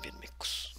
bien mecos.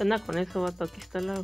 Anda con eso, vato. Aquí está la.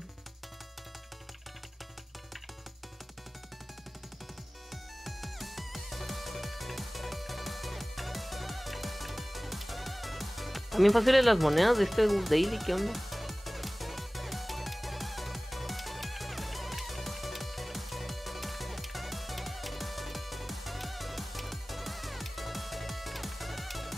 También fáciles las monedas de este daily, ¿qué onda?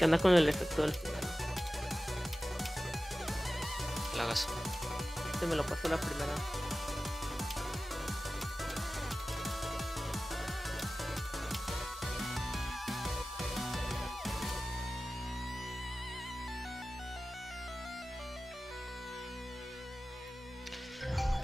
¿Qué anda con el efecto del final? La hagas. Este me lo pasó la primera.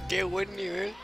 Qué buen nivel.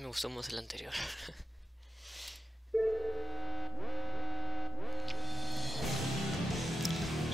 Me gustó más el anterior.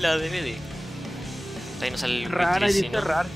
La DVD. Ahí sale el Rara, tracing, dice ¿no? rara.